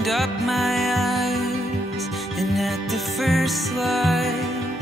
opened up my eyes, and at the first light,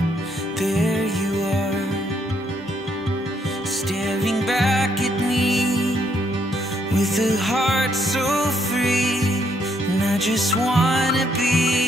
there you are, staring back at me with a heart so free, and I just wanna be.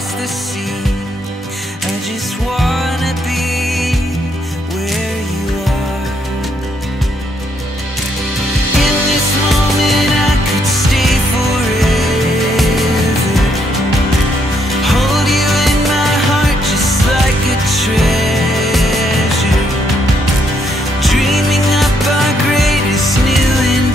across the sea. I just walk.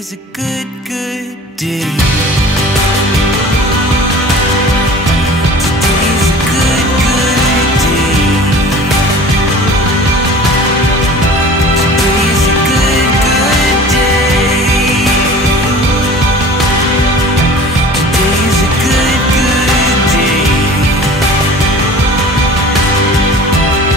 is a good, good day.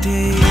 day.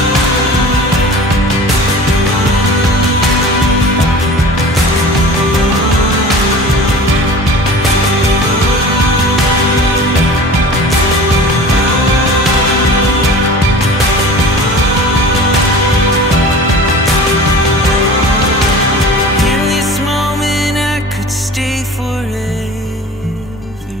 forever.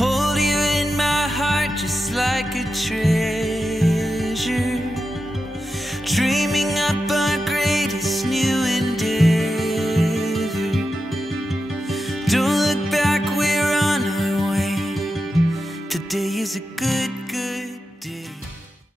Hold you in my heart just like a tree.